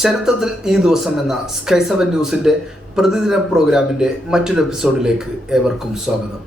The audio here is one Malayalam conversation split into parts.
ചരിത്രത്തിൽ ഈ ദിവസം എന്ന സ്കൈ സെവൻ ന്യൂസിന്റെ പ്രതിദിന പ്രോഗ്രാമിന്റെ മറ്റൊരു എപ്പിസോഡിലേക്ക് ഏവർക്കും സ്വാഗതം.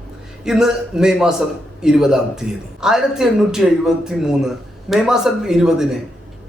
ഇന്ന് മെയ് മാസം ഇരുപതാം തീയതി. ആയിരത്തി എണ്ണൂറ്റി എഴുപത്തി മൂന്ന് മെയ് മാസം ഇരുപതിന്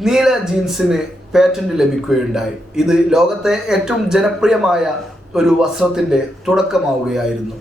നീല ജീൻസിന് പേറ്റന്റ് ലഭിക്കുകയുണ്ടായി. ഇത് ലോകത്തെ ഏറ്റവും ജനപ്രിയമായ ഒരു വസ്ത്രത്തിന്റെ തുടക്കമാവുകയായിരുന്നു.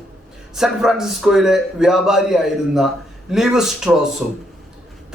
സാൻ ഫ്രാൻസിസ്കോയിലെ വ്യാപാരിയായിരുന്ന ലീവ് സ്ട്രോസും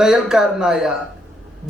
തയ്യൽക്കാരനായ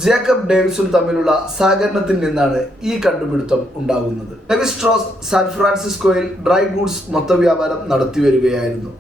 ജേക്കബ് ഡേവിസും തമ്മിലുള്ള സഹകരണത്തിൽ നിന്നാണ് ഈ കണ്ടുപിടുത്തം ഉണ്ടാകുന്നത്. ഡെവിസ്ട്രോസ് സാൻ ഫ്രാൻസിസ്കോയിൽ ഡ്രൈ ഗൂഡ്സ് മൊത്തവ്യാപാരം നടത്തി വരികയായിരുന്നു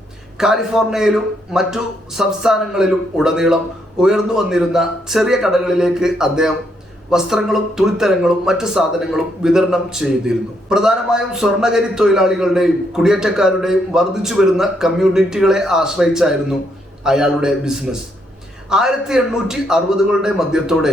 കാലിഫോർണിയയിലും മറ്റു സംസ്ഥാനങ്ങളിലും ഉടനീളം ഉയർന്നു വന്നിരുന്ന ചെറിയ കടകളിലേക്ക് അദ്ദേഹം വസ്ത്രങ്ങളും തുണിത്തരങ്ങളും മറ്റു സാധനങ്ങളും വിതരണം ചെയ്തിരുന്നു. പ്രധാനമായും സ്വർണകരി തൊഴിലാളികളുടെയും കുടിയേറ്റക്കാരുടെയും വർദ്ധിച്ചു വരുന്ന കമ്മ്യൂണിറ്റികളെ ആശ്രയിച്ചായിരുന്നു അയാളുടെ ബിസിനസ് ആയിരത്തി എണ്ണൂറ്റി അറുപതുകളുടെ മധ്യത്തോടെ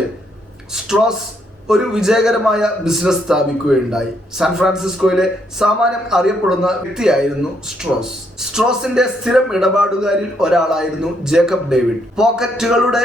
സ്ട്രോസ് ഒരു വിജയകരമായ ബിസിനസ് സ്ഥാപിക്കുകയുണ്ടായി. സാൻ ഫ്രാൻസിസ്കോയിലെ സാമാന്യം അറിയപ്പെടുന്ന വ്യക്തിയായിരുന്നു സ്ട്രോസ്. സ്ട്രോസിന്റെ സ്ഥിരം ഇടപാടുകാരിൽ ഒരാളായിരുന്നു ജേക്കബ് ഡേവിഡ്. പോക്കറ്റുകളുടെ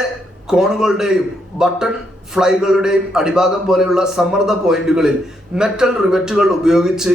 കോണുകളുടെയും ബട്ടൺ ഫ്ലൈകളുടെയും അടിഭാഗം പോലെയുള്ള സമ്മർദ്ദ പോയിന്റുകളിൽ മെറ്റൽ റിവറ്റുകൾ ഉപയോഗിച്ച്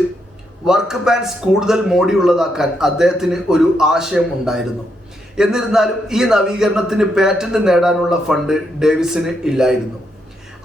വർക്ക് പാൻസ് കൂടുതൽ മോടിയുള്ളതാക്കാൻ അദ്ദേഹത്തിന് ഒരു ആശയം ഉണ്ടായിരുന്നു. എന്നിരുന്നാലും ഈ നവീകരണത്തിന് പാറ്റന്റ് നേടാനുള്ള ഫണ്ട് ഡേവിസിന് ഇല്ലായിരുന്നു.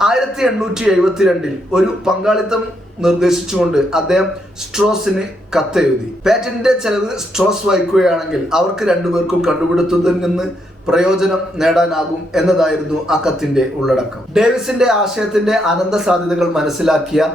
ആയിരത്തി എണ്ണൂറ്റി എഴുപത്തിരണ്ടിൽ ഒരു പങ്കാളിത്തം നിർദ്ദേശിച്ചുകൊണ്ട് അദ്ദേഹം സ്ട്രോസിന് കത്തെഴുതി. പാറ്റന്റിന്റെ ചെലവ് സ്ട്രോസ് വഹിക്കുകയാണെങ്കിൽ അവർക്ക് രണ്ടുപേർക്കും കണ്ടുപിടുത്തത്തിൽ നിന്ന് പ്രയോജനം നേടാനാകും എന്നതായിരുന്നു ആ കത്തിന്റെ ഉള്ളടക്കം. ഡേവിസിന്റെ ആശയത്തിന്റെ അനന്ത സാധ്യതകൾ മനസ്സിലാക്കിയ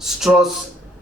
സ്ട്രോസ്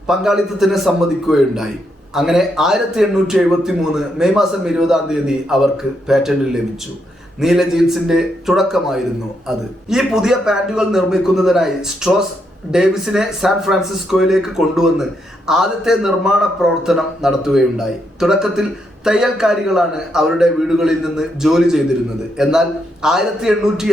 പങ്കാളിത്തത്തിന് സമ്മതിക്കുകയുണ്ടായി. അങ്ങനെ ആയിരത്തി എണ്ണൂറ്റി എഴുപത്തി മൂന്ന് മെയ് മാസം ഇരുപതാം തീയതി അവർക്ക് പാറ്റന്റ് ലഭിച്ചു. നീല ജീൻസിന്റെ തുടക്കമായിരുന്നു അത്. ഈ പുതിയ പാന്റുകൾ നിർമ്മിക്കുന്നതിനായി സ്ട്രോസ് ഡേവിസിനെ സാൻ ഫ്രാൻസിസ്കോയിലേക്ക് കൊണ്ടുവന്ന് ആദ്യത്തെ നിർമ്മാണ പ്രവർത്തനം നടത്തുകയുണ്ടായി. തുടക്കത്തിൽ തയ്യൽക്കാരികളാണ് അവരുടെ വീടുകളിൽ നിന്ന് ജോലി ചെയ്തിരുന്നത്. എന്നാൽ ആയിരത്തി എണ്ണൂറ്റി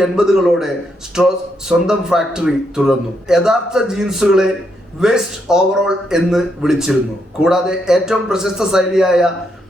എൺപതുകളോടെ സ്ട്രോസ് സ്വന്തം ഫാക്ടറി തുടർന്നു യഥാർത്ഥ ജീൻസുകളെ വേസ്റ്റ് ഓവറോൾ എന്ന് വിളിച്ചിരുന്നു. കൂടാതെ ഏറ്റവും പ്രശസ്ത ശൈലിയായ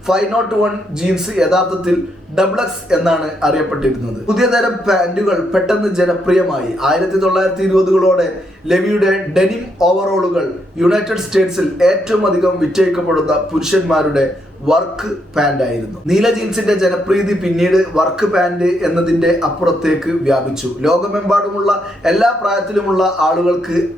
ഫൈവ് നോട്ട് വൺ ജീൻസ് യഥാർത്ഥത്തിൽ ഡബ്ലക്സ് എന്നാണ് അറിയപ്പെട്ടിരുന്നത്. പുതിയ തരം പാന്റുകൾ പെട്ടെന്ന് ജനപ്രിയമായി. ആയിരത്തി തൊള്ളായിരത്തി ഇരുപതുകളോടെ ലെവിയുടെ ഡെനിം ഓവറോളുകൾ യുണൈറ്റഡ് സ്റ്റേറ്റ്സിൽ ഏറ്റവും അധികം വിറ്റഴിക്കപ്പെടുന്ന പുരുഷന്മാരുടെ വർക്ക് പാന്റ് ആയിരുന്നു. നീല ജീൻസിന്റെ ജനപ്രീതി പിന്നീട് വർക്ക് പാന്റ് എന്നതിന്റെ അപ്പുറത്തേക്ക് വ്യാപിച്ചു. ലോകമെമ്പാടുമുള്ള എല്ലാ പ്രായത്തിലുമുള്ള ആളുകൾക്ക്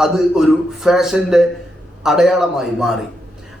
അത് ഒരു ഫാഷന്റെ അടയാളമായി മാറി.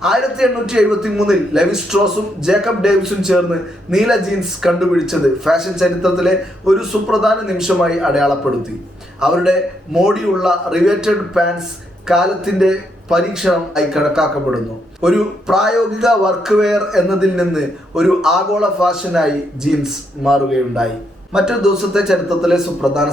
ആയിരത്തി എണ്ണൂറ്റി എഴുപത്തി മൂന്നിൽ ലെവിസ്ട്രോസും ജേക്കബ് ഡേവിസും ചേർന്ന് നീല ജീൻസ് കണ്ടുപിടിച്ചത് ഫാഷൻ ചരിത്രത്തിലെ ഒരു സുപ്രധാന നിമിഷമായി അടയാളപ്പെടുത്തി. അവരുടെ മോടിയുള്ള റിവേറ്റഡ് പാൻസ് കാലത്തിന്റെ പരീക്ഷണം ആയി കണക്കാക്കപ്പെടുന്നു. ഒരു പ്രായോഗിക വർക്ക് വെയർ എന്നതിൽ നിന്ന് ഒരു ആഗോള ഫാഷനായി ജീൻസ് മാറുകയുണ്ടായി. മറ്റൊരു ദിവസത്തെ ചരിത്രത്തിലെ സുപ്രധാന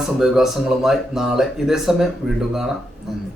സംഭവവികാസങ്ങളുമായി നാളെ ഇതേ സമയം വീണ്ടും കാണാം. നന്ദി.